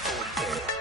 44.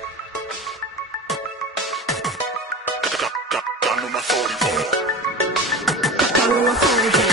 Got, got, got number 44. Got number 44.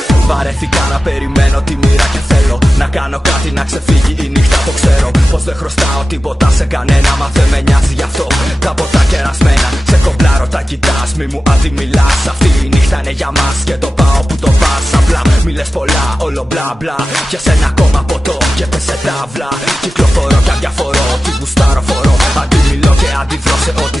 Βαρέθηκα να περιμένω τη μοίρα και θέλω Να κάνω κάτι να ξεφύγει η νύχτα Το ξέρω πως δεν χρωστάω τίποτα σε κανένα. Μα δεν με νοιάζει γι' αυτό. Τα ποτά κερασμένα Σε κομπλάρω τα κοιτάς. Μη μου αντιμιλάς Αυτή η νύχτα είναι για μας και το πάω που το πας. Απλά μη λες πολλά όλο μπλα μπλα. Και σε ένα ακόμα ποτό και πέσε τάβλα Κυκλοφορώ και αδιαφορώ τι γουστάρω φορώ. Αντιμιλώ και αντιδρώ σε ό,τι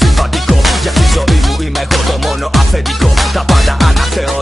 συμβατικό. Για τη ζωή μου είμαι εγώ το μόνο αφεντικό. Τα πάντα αναθεωρώ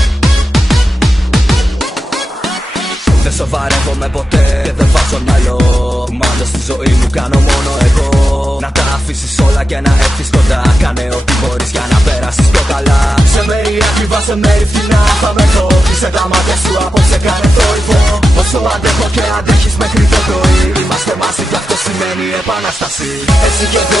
Όσο αντέχω και αντέχεις μέχρι το πρωί. Είμαστε μαζί και αυτό σημαίνει επανάσταση. Έτσι κι εγώ,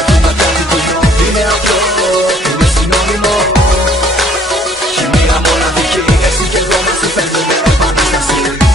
έχουμε κάτι κοινό Είναι απλό, είναι συνώνυμο. Και μία μοναδική Εσύ και εγώ μας φέρνουμε επανάσταση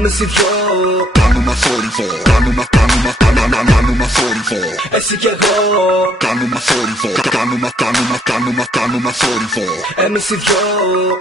θόρυβο Εμείς οι δυο κάνουμε θόρυβο Κάνουμε, κάνουμε, κάνουμε, κάνουμε θόρυβο Εσύ κι εγώ κάνουμε θόρυβο Κάνουμε, κάνουμε, κάνουμε, κάνουμε θόρυβο Εμείς οι δυο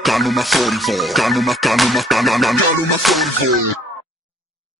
κάνουμε θόρυβο Κάνουμε, κάνουμε, κάνουμε, κάνουμε θόρυβο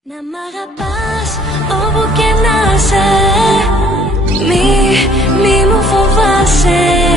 Να μ' αγαπάς όπου και να σε Μη, μη μου φοβάσαι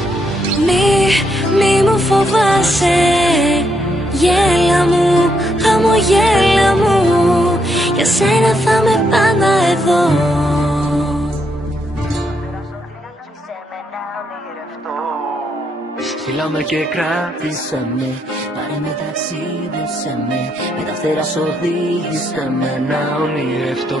με και κράτησε με Πάρε με ταξίδεψε με. Με τα φτερά σου οδήγησε με να ονειρευτώ.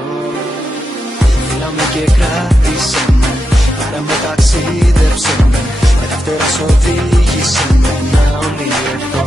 Με και κράτησε με Πάρε με ταξίδεψε με Με τα φτερά σου οδήγησε με να ονειρευτώ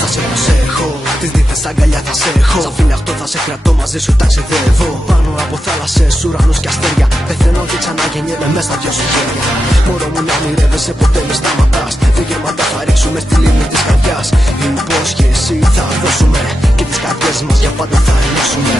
Θα σε προσέχω Τις δίθες αγκαλιά θα σε έχω. Σαν φυλαχτό θα σε κρατώ μαζί σου ταξιδεύω. Πάνω από θάλασσες, ουρανούς και αστέρια. Πεθαίνω και ξαναγεννιέμαι μέσα στα δυο σου χέρια. Μωρό μου να ονειρεύεσαι ποτέ μη σταματάς. Διγέρματα θα ρίξουμε στη λίμνη της καρδιάς. Υπόσχεση θα δώσουμε Και τις καρδιές μας για πάντα θα ενώσουμε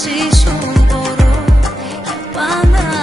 Ζήσω ταξίδεψε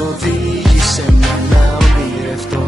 οδήγησε με να ονειρευτώ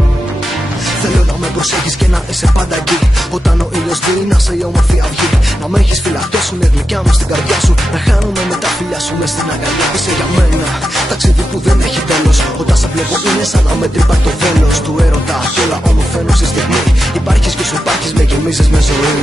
Θέλω να με προσέχεις και να είσαι πάντα εκεί. Όταν ο ήλιος δίνει να σε η όμορφη αυγή. Να με έχεις φυλακτό σου με γλυκιά μου στην καρδιά σου. Να χάνομαι με τα φιλιά σου μες στην αγκαλιά Είσαι για μένα. Ταξίδι που δεν έχει τέλος. Όταν σε βλέπω είναι σαν να με τρυπάει το βέλος Του έρωτα. Κι όλα όμορφαίνουν στη στιγμή. Υπάρχεις και σου υπάρχεις με γεμίζεις με ζωή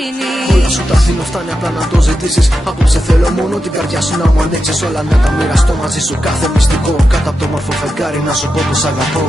κρίνει Όλα σου τα δίνω, φτάνει απλά να το ζητήσεις. Απόψε θέλω μόνο την καρδιά σου να μου ανοίξεις. Όλα να τα μοιραστώ μαζί σου. Κάθε μυστικό κάτω από το μορφό φεγγάρι να σου πω πως αγαπώ.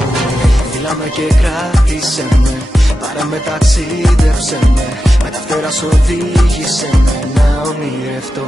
Μιλάμε και κράτησε με. Πάρε με ταξίδεψε με. Με τα φτερά σου οδήγησε με να ονειρευτώ.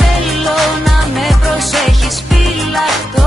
Θέλω να με προσέχεις φυλακτό.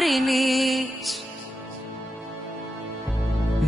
Κρίνεις.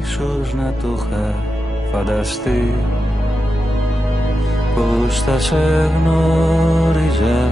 Ίσως να το είχα φανταστεί πως θα σε γνώριζα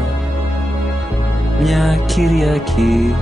μια Κυριακή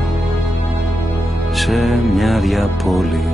σε μια διαπόλη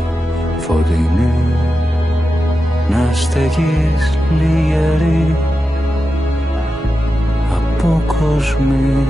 φωτεινή. Να στεγείς λιερή από κόσμη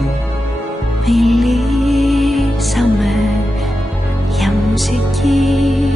Μιλήσαμε για μουσική.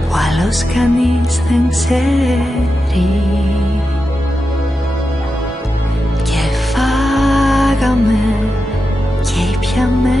Που άλλος κανείς δεν ξέρει. Και φάγαμε και ήπιαμε.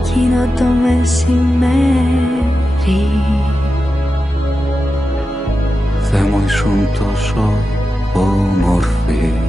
Εκείνο το μεσημέρι. Δεν μου ήσουν τόσο όμορφη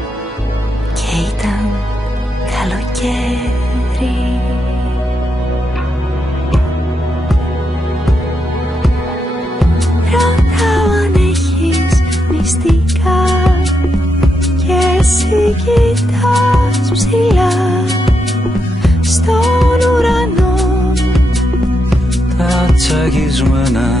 ορισμένα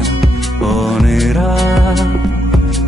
όνειρα.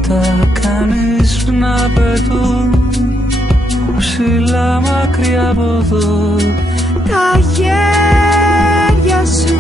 Τα κάνεις να πετούν ψηλά μακριά από εδώ. Τα χέρια σου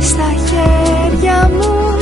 στα χέρια μου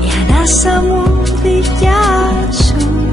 η ανάσα μου δικιά σου.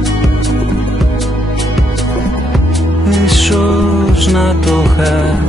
Ίσως να το είχα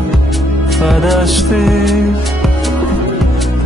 φανταστεί.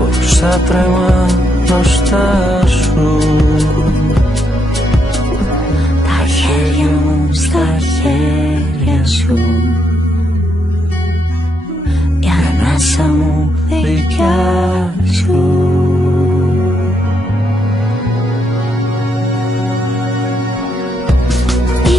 Πως θα τρέμα μπροστά σου Τα χέρια μου στα χέρια σου. Η ανάσα μου δικιά σου.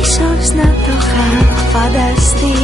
Ίσως να το είχα φανταστεί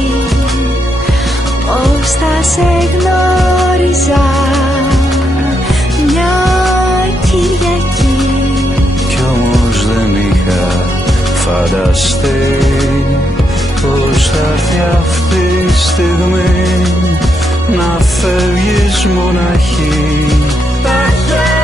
Πως θα σε γνώριζα φανταστεί Πως θα έρθει αυτή η στιγμή Να φεύγεις μοναχή. Τα χέρια